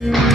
Yeah.